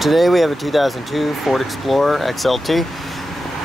Today we have a 2002 Ford Explorer XLT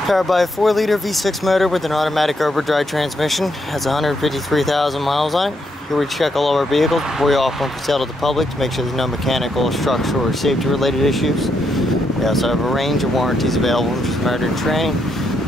powered by a 4 liter V6 motor with an automatic overdrive transmission. Has 153,000 miles on it. Here we check all of our vehicles before we offer them for sale to the public to make sure there's no mechanical, structural, or safety related issues. We also have a range of warranties available from just motor and training,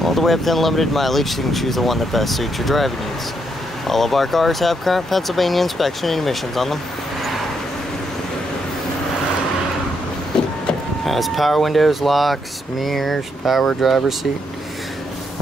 all the way up to unlimited mileage so you can choose the one that best suits your driving needs. All of our cars have current Pennsylvania inspection and emissions on them. Has power windows, locks, mirrors, power driver seat,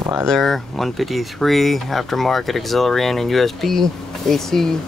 leather, 153, aftermarket auxiliary and USB, AC.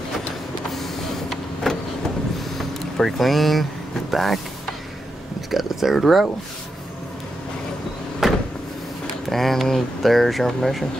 Pretty clean. Back. It's got the third row. And there's your information.